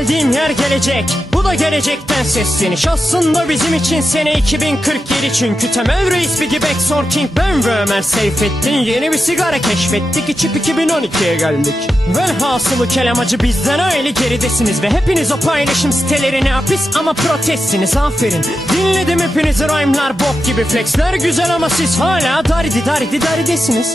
geldiğim yer gelecek. Bu da gelecekten sesleniş Aslında bizim için sene 2047 Çünkü temel reis bir gibi King Ben ve Ömer Seyfettin Yeni bir sigara keşfettik. İçip 2012'ye geldik. Velhasılı kelam acı bizden aile geridesiniz Ve hepiniz o paylaşım sitelerine hapis ama protestsiniz. Aferin. Dinledim hepinizi rhyme'lar bok gibi flexler Güzel ama siz hala daridi daridi daridesiniz.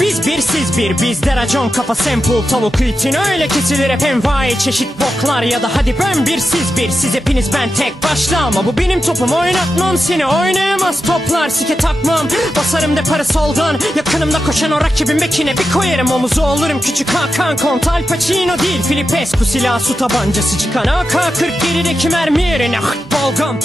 Biz bir siz bir. Bizde racon kafa sample tavuk için Öyle kesilir hep envai çeşit boklar Ya da hadi ben bir siz bir. Siz hepiniz ben tek başla Ama bu benim topum. Oynatmam seni oynayamaz toplar. Sike takmam basarım de para soldan. Yakınımda koşan o rakibin bekine bir koyarım. Omuzu olurum Küçük Hakan Kont. Al Pacino değil Filipescu. Silah su tabancası çıkan AK-47'deki mermi yerine balgam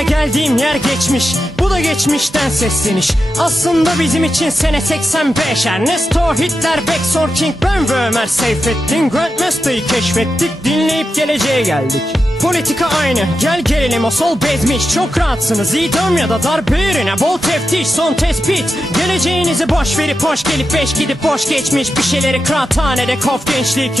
Buralara geldiğim yer geçmiş. Bu da geçmişten sesleniş. Aslında bizim için sene 85 Ernesto, Hitler, Beck, King, ben ve Ömer Seyfettin Grandmaster'ı keşfettik. Dinleyip geleceğe geldik Politika aynı. Gel gelelim o sol bezmiş. Çok rahatsınız. İdam ya da darbe yerine Bol teftiş son tespit. Geleceğinizi boş verip hoş gelip beş gidip boş geçmiş. Bir şeyleri kıraathanede kof gençlik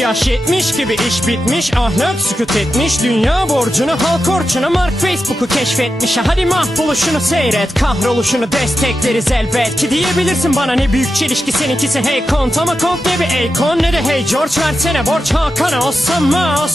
yaş yetmiş gibi iş bitmiş. Ahlak sükut etmiş. Dünya borcunu halk orçunu Mark Facebook'u keşfetmiş. Hadi mahvoluşunu seyret kahroluşunu destekleriz elbet Ki diyebilirsin bana ne büyük çelişki seninkisi. Hey kont Ama kont ne bir Akon ne de? Hey George versene borç Hakan'a. O sama o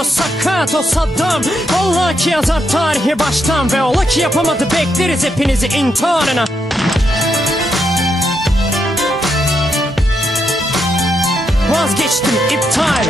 o sakat o Saddam. Allah ki yazar tarihi baştan Ve ola ki yapamadı bekleriz hepinizi intiharına. Vazgeçtim iptal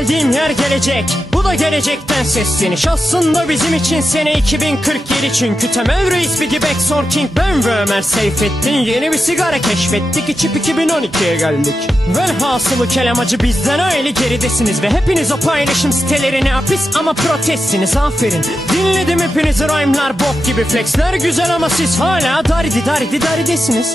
geldiğim yer gelecek. Bu da gelecekten sesleniş Aslında bizim için sene 2047 Çünkü temel reis bir gibi King Ben ve Ömer Seyfettin. Yeni bir sigara keşfettik içip 2012'ye geldik. Velhasılı kelam acı bizden aile geridesiniz. Ve hepiniz o paylaşım sitelerine hapis ama protestsiniz. Aferin. Dinledim hepinizi rhyme'lar bok gibi flexler Güzel ama siz hala daridi daridi daridesiniz.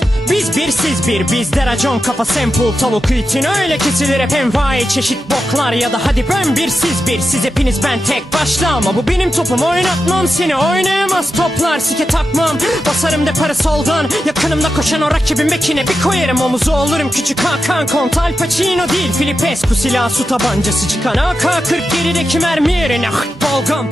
Biz bir siz bir. Bizde racon kafa sample tavuk için Öyle kesilir hep envai çeşit boklar Ya da hadi ben bir siz bir. Siz hepiniz ben tek başla Ama bu benim topum. Oynatmam seni oynayamaz toplar. Sike takmam basarım de para soldan. Yakınımda koşan o rakibin bekine bir koyarım. Omuzu olurum Küçük Hakan Kont. Al Pacino değil Filipescu. Silah su tabancası çıkan AK-47'deki mermi yerine balgam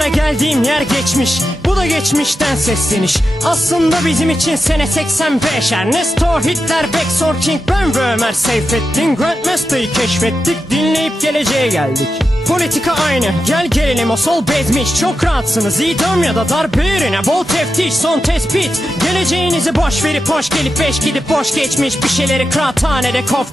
Buralara geldiğim yer geçmiş. Bu da geçmişten sesleniş. Aslında bizim için sene 85 Ernesto, Hitler, Beck, King, ben ve Ömer Seyfettin. Grandmaster'ı keşfettik. Dinleyip geleceğe geldik Politika aynı. Gel gelelim o sol bezmiş. Çok rahatsınız. İdam ya da darbe yerine Bol teftiş son tespit. Geleceğinizi boş verip hoş gelip beş gidip boş geçmiş. Bir şeyleri kıraathanede kof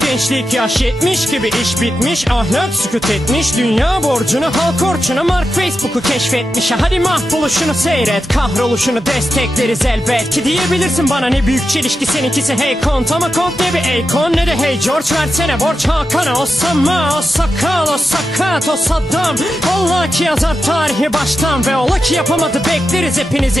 gençlik yaş yetmiş gibi iş bitmiş. Ahlak sükut etmiş. Dünya borcunu halk orçunu Mark Facebook'u keşfetmiş. Hadi mahvoluşunu seyret. Kahroluşunu destekleriz elbet Ki diyebilirsin bana ne büyük çelişki seninkisi. Hey kont Ama kont ne bir Akon ne de hey George. Versene borç Hakan'a. O sama o sakal o sakat o Saddam Allah ki yazar tarihi baştan Ve ola ki yapamadı. Bekleriz hepinizi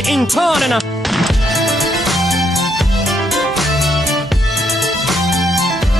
intiharına.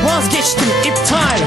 Vazgeçtim iptal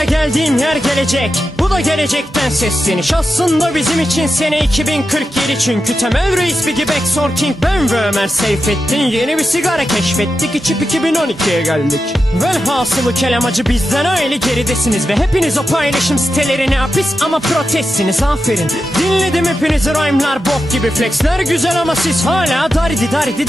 Buralara geldiğim yer gelecek. Bu da gelecekten sesleniş Aslında bizim için sene 2047 Çünkü temel reis bir gibi King Ben ve Ömer Seyfettin Yeni bir sigara keşfettik içip 2012'ye geldik. Velhasılı kelam acı bizden aile geridesiniz Ve hepiniz o paylaşım sitelerine hapis ama protestsiniz. Aferin. Dinledim hepinizi rhyme'lar bok gibi flexler Güzel ama siz hala daridi daridi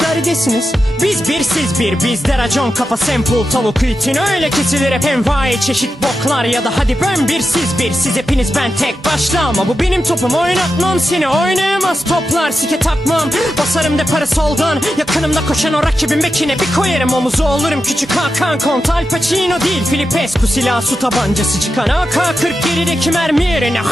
daridesiniz. Biz bir siz bir bizde racon kafa sample tavuk için Öyle kesilir hep envai çeşit boklar Ya da hadi ben bir siz bir. Siz hepiniz ben tek başla Ama bu benim topum. Oynatmam seni oynayamaz toplar. Sike takmam basarım de para soldan. Yakınımda koşan o rakibin bekine bir koyarım omuzu olurum. Küçük Hakan Kont Al Pacino değil. Filipescu silah su tabancası çıkan AK-47'deki mermi yerine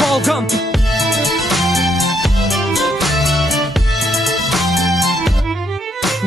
balgam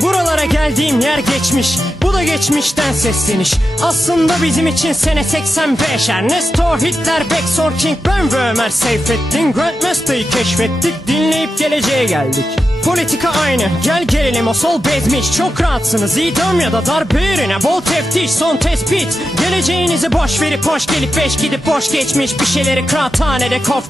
Buralara geldiğim yer geçmiş Bu da geçmişten sesleniş. Aslında bizim için sene 85 Ernesto Hitler Bexor King Ben ve Ömer Seyfettin Grandmaster'ı keşfettik Dinleyip geleceğe geldik Politika aynı. Gel gelelim o sol bezmiş. Çok rahatsınız. İdam ya da darbe yerine Bol teftiş son tespit. Geleceğinizi boş verip hoş gelip beş gidip boş geçmiş. Bir şeyleri kıraathanede kof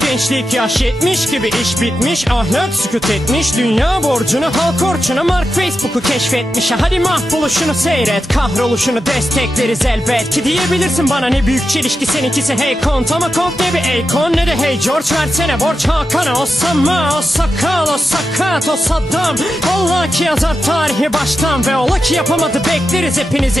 gençlik yaş yetmiş gibi iş bitmiş. Ahlak sükut etmiş. Dünya borcunu halk orçunu Mark Facebook'u keşfetmiş. Hadi mahvoluşunu seyret kahroluşunu destekleriz elbet Ki diyebilirsin bana ne büyük çelişki seninkisi. Hey kont Ama kont ne bir Akon ne de hey George versene. Borç Hakan'a O Sama o sakal o sakat o Saddam Vallahi ki yazar tarihi baştan Ve ola ki yapamadı bekleriz hepinizi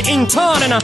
intiharına